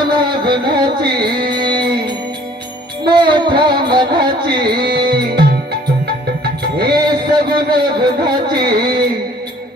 सगुण गुणाची मोठ्या मनाची. हे सगुण गुणाची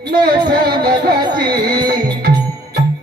मोठ्या मनाची.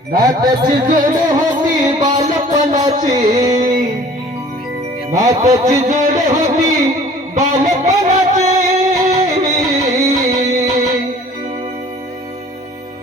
नाताची जोड होती बालपणाची. नाताची जोड होती बालपणाची.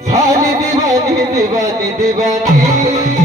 झाली दिवानी दिवानी दिवानी.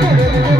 Thank you.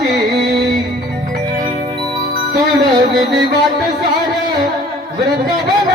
वृंदावनाची तुडविली वाट साऱ्या वृंदावनाची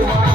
Thank you.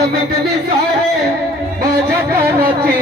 मिटली सारे माझ्या कानाची.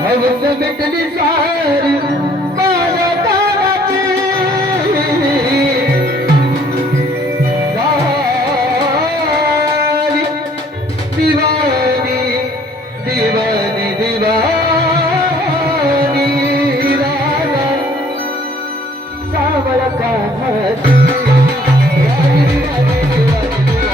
हवस मिटली सारी